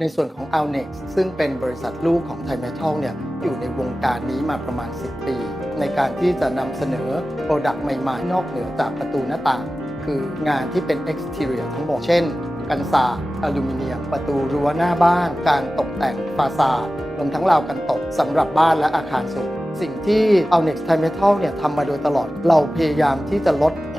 ในส่วนของ a l n e x ซึ่งเป็นบริษัทลูกของไทยเมทัลเนี่ยอยู่ในวงการนี้มาประมาณ 10 ปี ในการที่จะนำเสนอโปรดักต์ใหม่ๆ นอกเหนือจากประตูหน้าต่าง คืองานที่เป็น exterior ทั้งหมด เช่น กันศาสอลูมิเนียม ประตูรั้วหน้าบ้าน การตกแต่งฟาซาดรวมทั้งราวกันตกสำหรับบ้านและอาคารสูง สิ่งที่ a l n e x Thai Metal เนี่ยทำมาโดยตลอด เราพยายามที่จะลดผ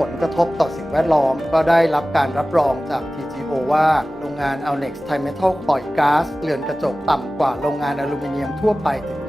ลกระทบต่อสิ่งแวดล้อม ก็ได้รับการรับรองจาก TGO ว่าโรงงาน a l n e x Thai Metal ปล่อยก๊าซเรือนกระจกต่ำกว่าโรงงานอลูมิเนียมทั่วไปถึง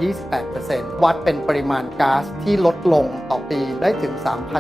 28%วัดเป็นปริมาณก๊าซที่ลดลงต่อปีได้ถึง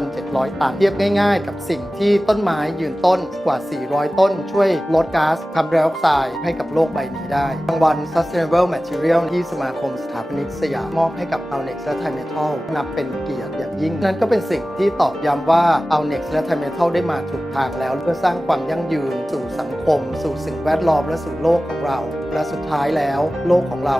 3,700 ตัน เทียบง่ายๆ กับสิ่งที่ต้นไม้ยืนต้นกว่า 400 ต้น ช่วยลดก๊าซคาร์บอนไดออกไซด์ให้กับโลกใบนี้ได้รางวัล Sustainable Material ที่สมาคมสถาปนิกสยามมอบให้กับ a l n e x และ Thai Metal นับเป็นเกียรติอย่างยิ่ง นั่นก็เป็นสิ่งที่ตอกย้ำว่า a l n e x และ Thai Metal ได้มาถูกทางแล้ว เพื่อสร้างความยั่งยืน สู่สังคม สู่สิ่งแวดล้อมและสู่โลกของเรา และสุดท้ายแล้ว โลกของเรา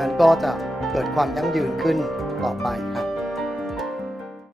นั้นก็จะเกิดความยั่งยืนขึ้นต่อไปครับ